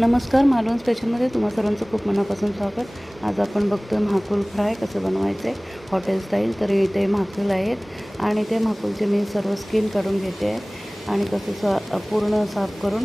नमस्कार मालवण स्टेशनमध्ये तुम्हा सर्वांचं खूप मनापासून स्वागत. आज आपण बघतो आहे महाकूल फ्राय कसं बनवायचं आहे हॉटेल स्टाईल तर इथे महाकूल आहेत आणि ते महाकूलचे मी सर्व स्किन काढून घेते आहे आणि कसं सा पूर्ण साफ करून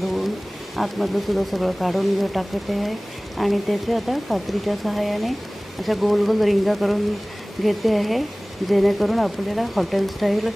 धुवून आतमधलं सुद्धा सगळं काढून घे टाकते आहे. आणि त्याचे आता कात्रीच्या सहाय्याने अशा गोल गोल रिंगा करून घेते आहे जेणेकरून आपल्याला हॉटेल स्टाईल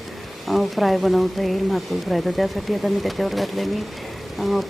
फ्राय बनवता येईल महाकूल फ्राय. तर त्यासाठी आता मी त्याच्यावर घातले मी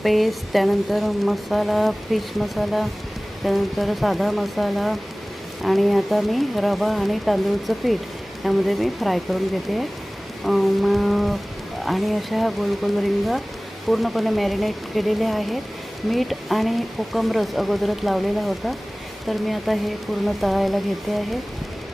पेस्ट त्यानंतर मसाला फिश मसाला त्यानंतर साधा मसाला आणि आता मी रवा आणि तांदूळचं पीठ यामध्ये मी फ्राय करून घेते. मग आणि अशा गोल गोल रिंगा पूर्णपणे मॅरिनेट केलेल्या आहेत. मीठ आणि कोकम रस अगोदरच लावलेला होता. तर मी आता हे पूर्ण तळायला घेते आहे.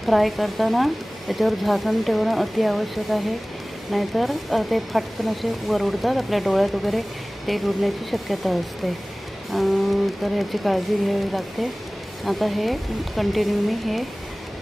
फ्राय करताना त्याच्यावर झाकण ठेवणं अति आवश्यक आहे. नाहीतर ते फाटकन असे वर उडतात आपल्या डोळ्यात वगैरे ते उडण्याची शक्यता असते. तर याची काळजी घ्यावी लागते. आता हे कंटिन्यू मी हे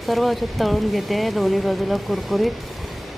सर्व असे तळून घेते दोन्ही बाजूला कुरकुरीत.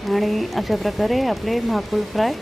आणि अशा प्रकारे आपले महाकुल फ्राय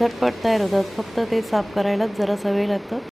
झटपट तयार होतात. फक्त ते साफ करायलाच जरासा वेळ लागतो.